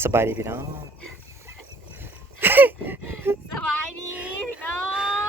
สบายดีพี่น้อง สบายดีพี่น้อ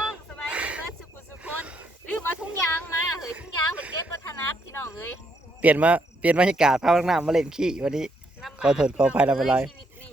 งสบายดีเบิดสุขุสุคนลืมเอาทุ่งยางมาเฮ้ยทุ่งยางเป็นเด็กวัฒนัทพี่น้องเอ้ยเปลี่ยนมาเปลี่ยนบรรยากาศพาข้างหน้ามาเล่นขี้วันนี้ ลำบากขอโทษขออภัยนะเป็นไร ชีวิตนี่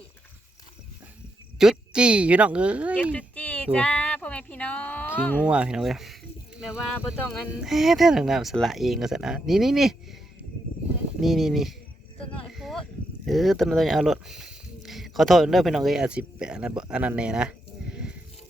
จุดจี้พี่น้องเอ้ยเก็บจุดจีจ้าพ่อแม่พี่น้องขี้งัวพี่น้องเอ้ยแบบว่าบ่ต้องอันแท้แท้ทางน้ำสละเองก็สนะนี่นี่นี่นี่นี่นี่ตัวน้อยโพดเออตอนนั้นต้องเอารถขอโทษเด้อพี่น้องเอ้ยอาจสิเป็นอันนั้นบ่อันนั้นแน่นะ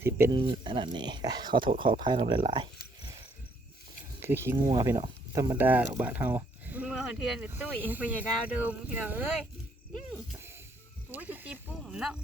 สิเป็นอันนั้นแน่ก็ขอโทษขออภัยเราหลายๆคือขี้งัวพี่น้องธรรมดาดอกบาทเฮาเมื่อวันเทือนเนี่ยตุ้ยพ่อใหญ่ดาวเดิมพี่น้องเอ้ยนี่โอ้ยจุดจีปุ่มเนาะ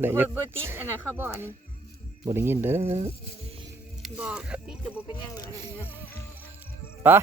ได้บ่ยักบ่ติดอันน่ะเขาบอกนี่บ่ได้ยินเด้อบอกติดก็บ่เป็นหยังเลยอันนี้เนาะปะ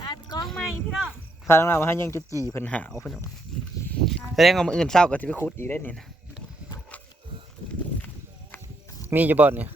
อะกล้องใหม่พี่น้องพาทางน้ำมาให้ยังจุดจี้เพิ่นหาวพี่น้องแสดงว่ามื้ออื่นเช้าก็สิไปขุดอีกได้นี่นะมีอยู่บ่เนี่ย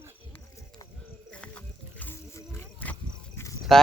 ใช่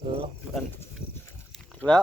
เอออันแล้ว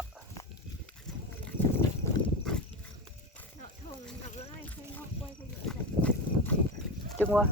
เนาะทุ่งกับเอ้ยเคยฮอกไว้เคยอยู่จ้ะ จึงวะ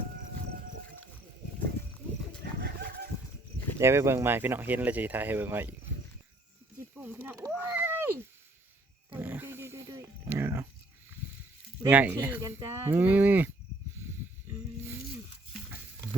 เดี๋ยวไปเบิ่งใหม่พี่น้องเห็นแล้วจะถ่ายให้เบิ่งใหม่อีกจีปุ่มพี่น้องโอ้ยดุยดุยดุยดุยเอาเล่นง่ายขี่กันจ้านี่อืม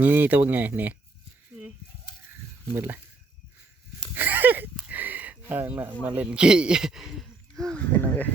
นี่ตัวใหญ่เนี่ยนี่มืดละข้างหน้ามาเล่นขี้พี่น้องเอ้ย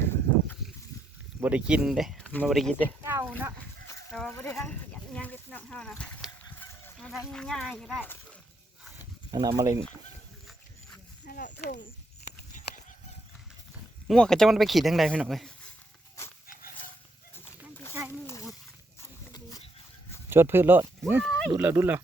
บ่ได้กินเด้มาบ่ได้กินเด้เก่าเนาะแต่ว่าไม่ได้ตั้งเสียงอิหยังเด็ดน้องเท่านะมาได้ง่ายๆก็ได้ ข้างหน้ามาเล่นให้เราถุงง่วงกะจะมันไปขี่ทางใดพี่น้องเอ้ยมันจะใช้หมูชดพืชรถอื้อดุดแล้วดุดแล้ว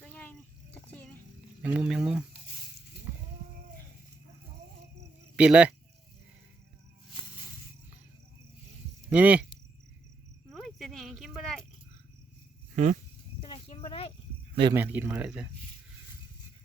ตัวใหญ่นี่จักจีนี่ยังมุมยังมุมปิดเลย นี่นี่อุ้ยจะหนีกินบ่ได้หืมจะไหนกินบ่ได้เลือแม่นกินมาเลยจ้ะ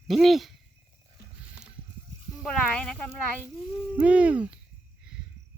นี่นี่มันบ่หลายนะคำลายอืม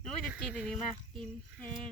นู้จะจีตัวนี้มากินแห้ง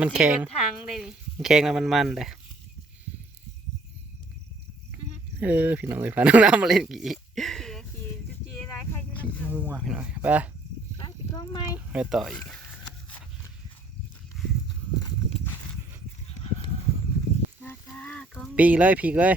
มันแข็งสิเป็นทางได้ดิมันแข็งแล้วมันมันเลยเออพี่น้องเอ้ยพาน้องน้ำมาเล่นกี่เสียขี่จะจีอะไรใครอยู่น้ำงัวพี่น้องไปตั้งปิดกล้องไหมไปต่ออีกมาจ้ากล้องปีกเลยปีกเลย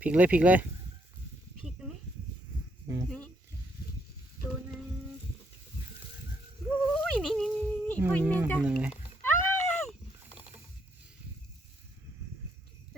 ปีกเลยปีกเลยพริกนี่อืม นี่ตัวหนึงอุ้ยนี่นี่นี่นี่อืพอมอีกหนึงจ้ะหนึ่งเลย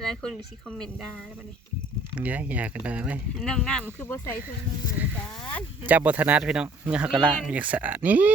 หลายคนก็สิคอมเมนต์ด่าแล้วบัดนี้ย้ายยากันได้เลยน้องน้ำคือบ่ใส่ถุงมือจ้าจับบทนัดพี่น้องเงาหักกะละอยากสะอาดนี่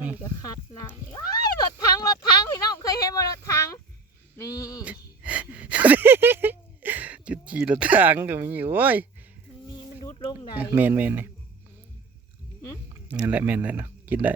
นี่ก็คัดล้างเอ้ยรถถังรถถังพี่น้องเคยเห็นบ่รถถังนี่จุดจีรถทางก็มีอยู่โอ้ยมันมีมันรุด ลงได้เมนเมนนี่หืมนั่นแหละเมนเลยเนาะกินได้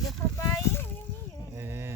เดี๋ยวเข้าไปยังมีอยู่เออ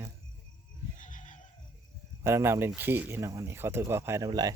พนักนำเล่นขี้พี่น้องวันนี้ขอโทษขออภัยนะเป็นไร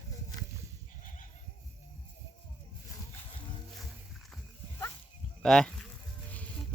ไป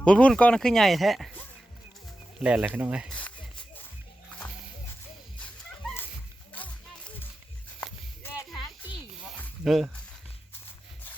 พูดพูดกล้องนั่นคือใหญ่แท้แล่นเลยพี่น้องเลย เออ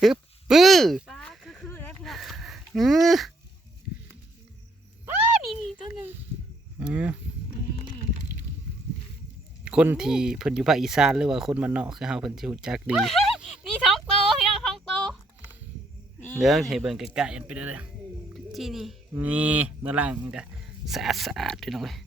ฮึบปื้อป้าคือคือแล้วพี่น้องอือป้านี่นี่ตัวหนึงอืออืมคนที่เพิ่นอยู่ภาคอีสานหรือว่าคนมันนอกคือเฮาเพิ่นสิรู้จักดี นี่ท้องโตพี่น้องท้องโตนี่เดี๋ยวให้เบิ่งใกล้ๆอันไปเด้อจีนี่นี่เมื่อล่างมันก็สะอาดสะอาดพี่น้องเอ้ย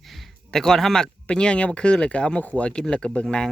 แต่ก่อนถ้าหมักไปเยี่ยงเงี้ยมันคือเลยก็เอามาขัวกินแล้วก็เบิ่งหนัง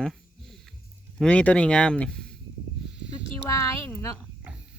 นี่ตัวนี้งามนี่ ลูกจีวายนี่เนาะ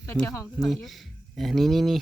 เป็นเจ้าของคือเขาอยู่เออนี่นี่นี่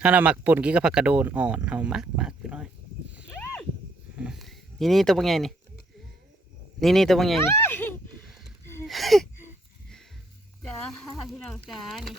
ถ้าเราหมักป่นกินกับผักกระโดนอ่อนเอามักมักพี่น้อยอืมนี่นี่ตัวบางใหญ่นี่นี่นี่ตัวบางใหญ่นี่จ้าพี่น้องจ้านี่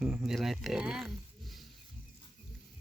อืมเดี๋ยวไล่เติมจ้า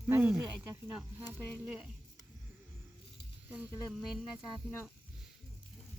ไปเรื่อยๆจ้าพี่น้องห้าไปเรื่อยๆจนก็เริ่มเม้นนะจ้าพี่น้อง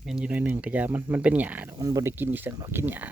เมนอยู่หน่อยหนึ่งกระยามันมันเป็นหยาดอกมันบไดกินอีสังหรอกกินหยา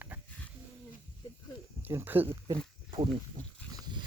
เป็นพืชเป็นพุ่น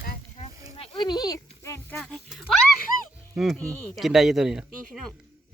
กายไปหาคุยไหมอุ้ยนี่แรงกายว้ายอืมนี่จ้ะกินได้เยอะตัวนี้นะนี่พี่น้อง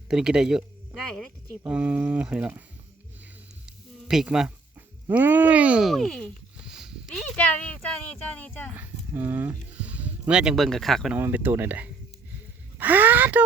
ตัวนี้กินได้เยอะได้ได้จะจีบอืมพี่น้องพริกมาอืมอุ้ยนี่จ้านี่จ้านี่จ้านี่จ้าอืมเมื่อจังเบิ่งกับคักพี่น้องมันเป็นตัวไหนได้พาโต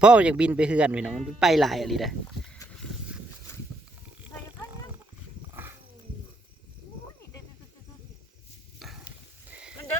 พ่ออยากบินไปเฮือนพี่น้องมันไปหลายอะไรได้ ใส่พันนะอุ้ยเด็ด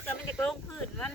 ๆๆๆ มันเด็กแล้วมันจะลงพื้นมัน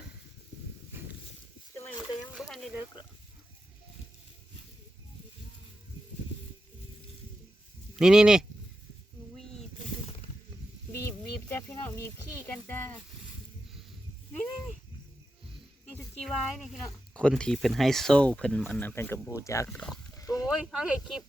แต่มันจะยังบ่ทันได้เด็กหรอกนี่นี่นี่วีบบีบบีบจ้าพี่น้องบีบขี้กันจ้า นี่นี่นี่นี่จะจีวายนี่พี่น้อง คนที่เป็นไฮโซเพิ่นมันนั้นเป็นกับบูจักดอก โอ้ยเขาเห็นคลิป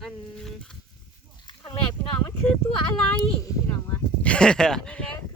อันครั้งแรกพี่ น้องมันคือตัวอะไรพี่น้องวะนี่แหละ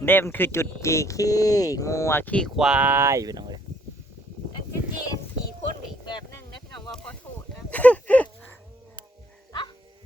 เด่มนคือจุดจีขี้งัวขี้ควายพี่น้องเลยอันจะจีอันขี่พ่นไปอีกแบบหนึงนะพี่น้องว่าขอโทษนะ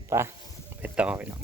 ไปไปต่อพี่น้อง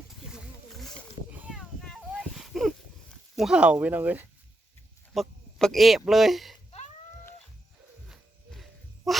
ว้าวพี่น้องเลยปักปักเอฟเลยว้า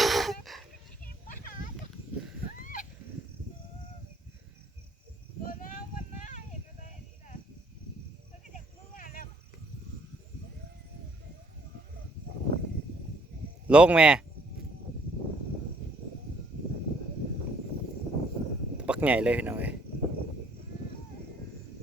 ลงแม่ปักใหญ่เลยพี่น้องเลย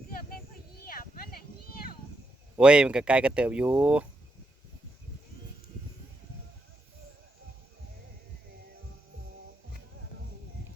เกือบเป็นเขาเหยียบมันน่ะเหี้ยวโอ้ยมันก็ไกลกระเติบอยู่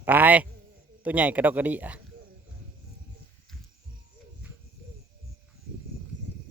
ไปตัวใหญ่กระดอกกระดิอะ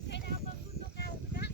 ให้ดาวเบิ่งคุณตัวเก่าคุณนะ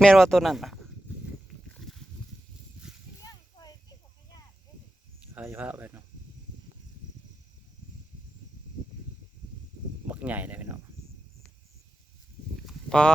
แม่นว่าตัวนั้นอะ อะไรภาพไปเนาะบักใหญ่เลยพี่น้องปา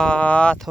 โถ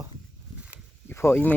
อีพ่ออีเม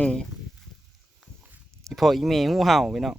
อีพ่ออีเมงูเห่าพี่น้อง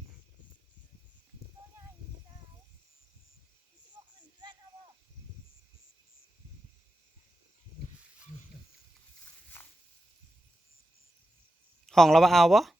ห้องเรามาเอาปะ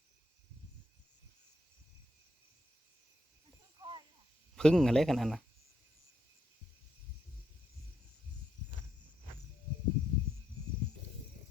พึ่งอะไรกันนั่นนะ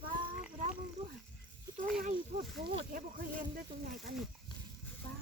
โอ้ยตัวใหญ่โพดโพดเทปเคยเห็นด้วยตัวใหญ่กันนี่ว้า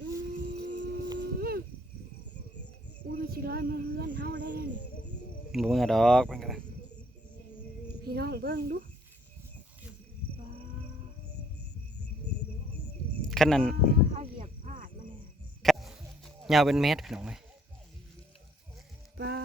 อืมอุ้ยมันสิร้อยมือเฮือนเฮาได้นี่บ่มึงอะดอกมันกันนะพี่น้องเบิ่งดูว้าวขนาด เขาเหยียบพลาดมาเลย ยาวเป็นเมตรพี่น้องเลยป้า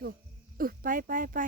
ถูกเออไปไปไป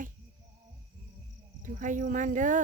อยู่ใครอยู่มันเด้อ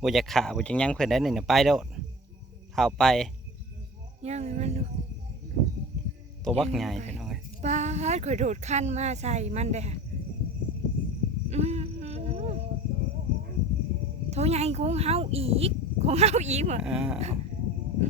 บ่จะขาบ่จะยังเพื่อนได้หนึ่งน่ะไปโดดเท้าไปย่างให้มันดูตัวบักใหญ่พี่น้องเลยป้าดข่อยโดดขั้นมาใส่มันเด้ออืมโทใหญ่ของเฮาอีกของเฮาอีกเหรอ อ่า อื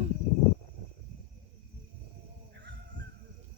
ม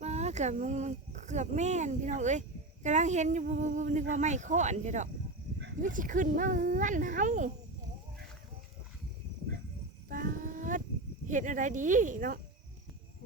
ป้า เกือบมึงเกือบแม่นพี่น้องเอ้ยกำลังเห็นอยู่นึกว่าไม่โค่อนเด้อดอกนี่สิขึ้นมาเฮือนเฮาปาดเห็นอะไรดีเนาะ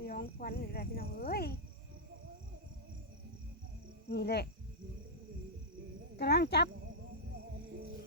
ย้องควันนี่แหละพี่น้องเอ้ยนี่แหละกำลังจับ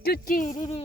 จุดจีดี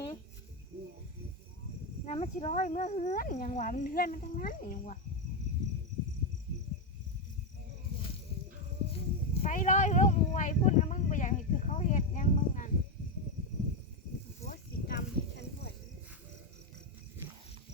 ๆน้ำมันสิร้อยเมื่อเฮือนอย่างว่ามันเฮือนมันทั้งนั้นอย่างว่า ไปเลยเรื่องมวยพุ่นนะมึงไปอย่างเห็นคือเขาเห็ดยังมึงนั่นโอ้สีดำฉันด้วย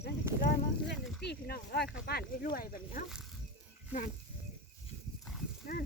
นั่นสิร้อยมาเพื่อนนั่นสิพี่น้องร้อยเข้าบ้านให้รวยแบบนี้เอ้านั่นนั่น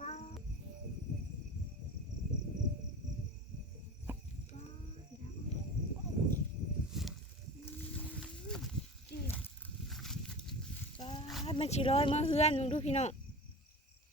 ป้าป้าสีดำ ป้าด มันชิร้อยมาเฮือนมึงดูพี่น้อง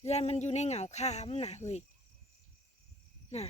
เฮือนมันอยู่ในเหงาคามน่ะเฮ้ยน่ะ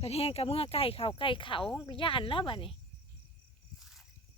ประแห้งกับเมื่อไก่เขาไก่เขาก็ย่านแล้วบ่เนี่ย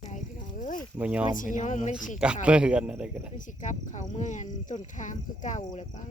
ไก่พี่น้องเอ้ยบ่ยอมมันสิพี่น้องยอมมัมันนสิสิกลับเข้าเพื่อนอะไรก็ได้มันสิกลับเขาเมื่อนต้นคามคือเก่าเลยป้า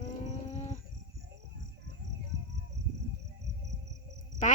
ไป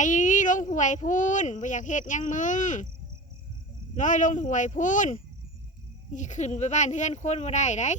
ลงหวยพูนบ่อยากเฮ็ดหยังมึงลอยลงหวยพูนนี่ ขึ้นไปบ้านเพื่อนคนบ่ได้ได้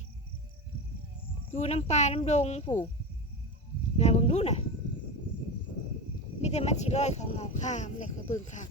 อยู่น้ำปลาน้ำดงผู้น่าเบิ่งดูน่ะมีแต่มันสิลอยของเงาข้ามแหละก็เบิ่งค่ะ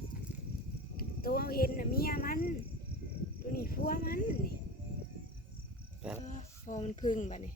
ตัวเอาเห็นน่ะเมียมัน ตัวนี้พัวมันนี่แต่เออพอมันพึ่งบัดนี้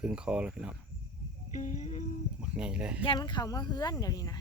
พึ่งคอแล้วพี่น้องอืมมักใหญ่เลยยานมันเข้าเมื่อเฮือนเดี๋ยวนี้นะ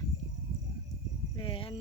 เลยอัน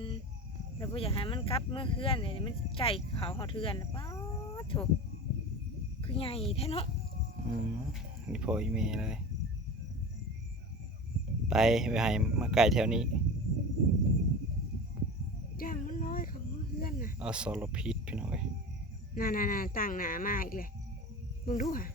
เราบ่อยากให้มันกลับเมื่อเฮือนเลยมันไก่เขาหอดเฮือนแล้วป้าด โถูกคือใหญ่แท้เนาะอืมนี่พ่ออีเมย์เลย ไปไปให้มาไก่แถวนี้ยานมันลอยเข้าเมื่อเฮือนน่ะเอาสารพิษพี่น้องเอ้ยน่าน่าๆๆต่างหนามาอีกเลยมึงดูค่ะ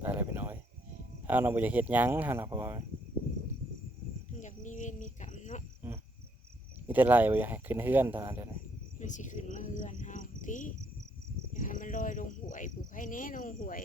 ไปเลยพี่น้องเอ้ยเอาเราบ่อยากเฮ็ดหยังฮะนะเพราะว่ามันอยากมีเวรมีกรรมเนาะมีแต่ไรบ่อยากให้ขึ้นเฮือนตอนนั้นเดี๋ยวนี้มันสิขึ้นเมื่อเฮือนเฮาติอยากให้มันลอยลงห วยผู้ใครแน่ลงหวย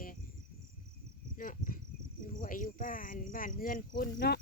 เนาะอยู่หวยอยู่บ้านบ้านเฮือนคนเนาะ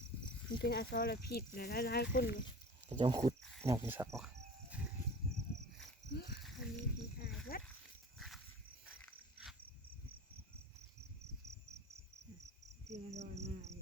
มันเป็นอสรพิษนะหลายๆคนเลยก็จะขุดยามเช้าอันนี้ผีถ่ายวัดที่มันลอยมาอยู่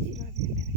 สิลอยไปทางใด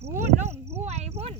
พูนลง ห้วยพุ่น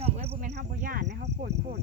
ดอกเอ้ยพุ่นเป็นห้าบย่านนะเขาโคตรโคตร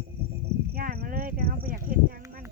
ย่านมาเลยแต่เขาบ่อยากเห็นยังมัน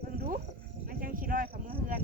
เบิ่งดูมันจังชิลอยเขามือเฮือน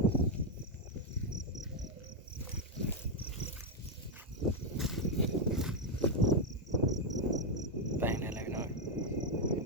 ไปนั่นแหละพี่น้อง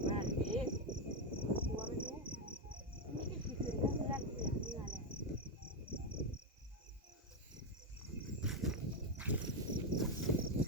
บ้านเอ๊ะหัวมันรู้มันมีแต่ขี้ขึ้นเมื่อเฮือนเสียงเมื่อเลย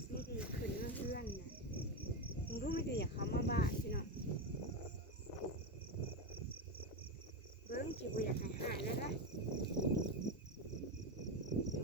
ไม่ดีขึ้นเมื่อเฮือนน่ะมึงรู้ไม่ดีอยากเขามาบ้านพี่น้องเบิ้งจีบอยากให้หายแล้วนะ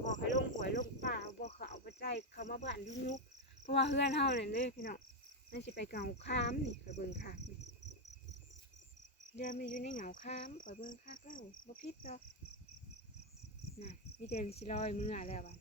บอกให้ลงหวยลงป่าบอกเขาเอาไปใจเขา มาบ้านยุ่งยุกเพราะว่าเฮือนเฮาเนี่ยเลยพี่น้องนั่นสิไปเก่าค้ามนี่ไปเบิ่งคักนี่เดือนมันอยู่ในเหงาค้ามไปเบิ่งคักแล้วบ่ผิดดอกน่ะมีแต่สิลอยมือแล้วบัด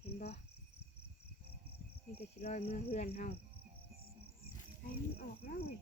เห็นบ่มีแต่สิลอยมือเฮือนเฮาไอ้มันออกแล้วเว้ย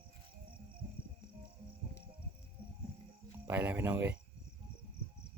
ไปแล้วพี่น้องเอ้ย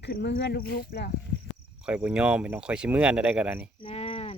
ขึ้นมือเฮือนลุกๆแล้ว ข่อยบ่ยอมพี่น้องข่อยสิเมื่อนได้ก็ได้นี่นั่น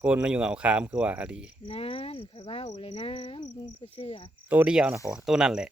โกนมาอยู่เหงาคามคือว่าดีนั่นข่อยเว้าเลยนะมึงบ่เชื่อโตเดียวนะเขาว่าโตนั่นแหละ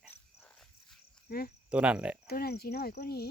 ฮะโตนั่นแหละ ตัวนั้นสิน้อยกว่านี้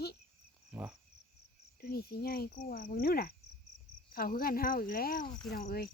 บ่ตัวนี้สิใหญ่กว่าเบิ่งนิ้วน่ะเขาคือกันเฮาอีกแล้วพี่น้องเอ้ย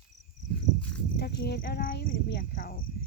จักสิเฮ็ดอะไรมันบ่อยากเขา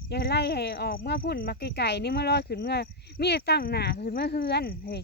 อยากไล่ให้ออกเมื่อพุ่นมาไกลๆนี่เมื่อลอยขึ้นเมื่อ มีแต่ตั้งหน้าขึ้นเมื่อเฮือนเฮ้ย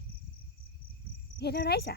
เฮ็ดอะไรซะ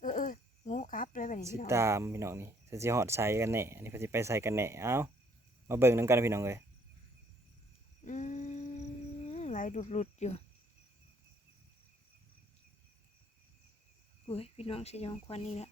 เออเออ งูกลับเลยบัดนี้สิพี่น้องตามพี่น้องนี่สิสิฮอดใส่กันแน่อันนี้เพิ่นสิไปใส่กันแน่เอ้ามาเบิ่งนํกันพี่น้องเอ้ยอืมไหลหลุดๆอยู่อุ้ยพี่น้องสยองควันนี่แหละ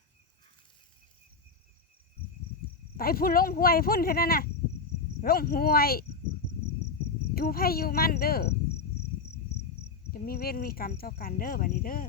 ไปพุ่นลงห้วยพุ่นเท่านั้นน่ะลงห้วยอยู่ไผอยู่มันเด้อจะมีเวรมีกรรมเจ้ากันเด้อบัดนี้เด้อ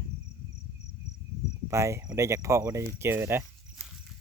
ไปบ่ได้อยากพอบ่ได้เจอนะ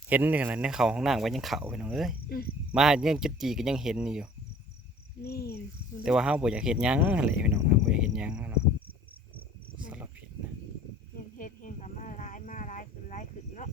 เห็นขนาดในเขาห้องน้ำว่ายังเขาพี่น้องเอ้ยมายังจุดจีก็ยังเห็นอยู่นี่แต่ว่าเฮาบ่อยากเห็นหยังนั่นแหละพี่น้องครับบ่อยากเห็นหยังเนาะสารพิษนะเห็นเห็ดเห็นกับมาร้ายมาร้ายขึ้นร้ายขึ้นเนาะ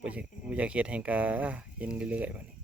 บ่อยากบ่อยากเห็นแห่งกะเห็นเรื่อยๆบัดนี้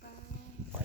ไป ไป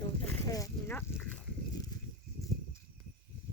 ดูแท้ๆนี่เนาะ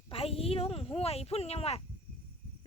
ไปลงห้วยพุ่นยังวะ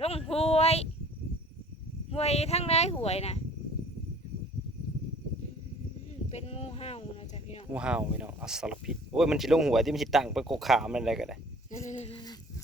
ลงห้วยห้วยทั้งได้ห้วยนะอืมเป็นงูเห่านะ จ๊ะพี่น้องงูเห่าพี่น้องเอาสารพิษโอ้ยมันสิลงหัวที่มันสิตั้งไปกกขามมันอะไรก็ได้นั่นๆ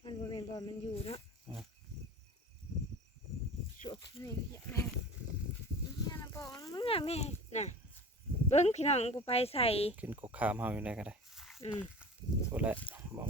ๆมันบริเวณบอลมันอยู่เนาะสวกนี่เหี้ยแม่แม่น่ะเบิ้งพี่น้องกูไปใส่ ขึ้นกกขามเฮาอยู่ไหนก็ได้อืมโซแหละบอก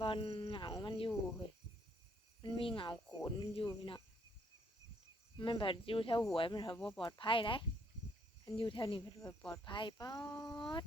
บอลเหงามันอยู่เฮ้ย มันมีเหงาโขนมันอยู่พี่น้องมันแบบอยู่แถวหวยมันแบบว่าปลอดภัยได้มันอยู่แถวนี้มันแบบปลอดภัยป๊อด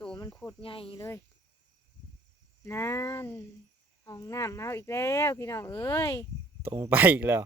ตัวมันโคตรใหญ่เลยนั่นห้องน้ำมาอีกแล้วพี่น้องเอ้ยตรงไปอีกแล้ว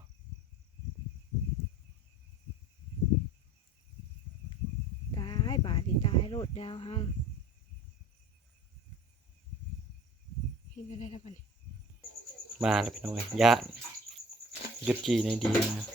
ตายบาดนีตายโลดดาวเฮาเห็นกันได้แล้วปะเนี่ย มาแล้วพี่น้องเอ้ยญาติหยุดจีในดีนะ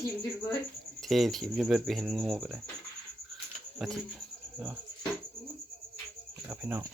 ทีมจุดเบิร์ดเท่ทีมหยุดเบิดไปเห็นงูก็ได้มาทีเนาะเอาพี่น้อง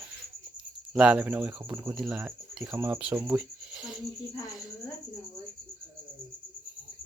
ลาเลยพี่น้องเอ้ยขอบคุณคนที่ลาที่เข้ามารับชมบุ้ยวันนี้ที่พายเบิร์ดพี่น้องเอ้ย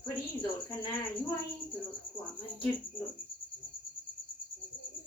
พอดีโดดข้างหน้าย้วยโดดขวามันจึดโดด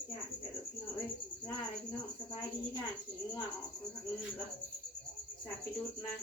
อย่างแต่โดดพี่น้องเอ้ยล่าเลยพี่น้องสบายดีด่านขี่ง่วงออกของทางนึงก็ สับไปดูดมา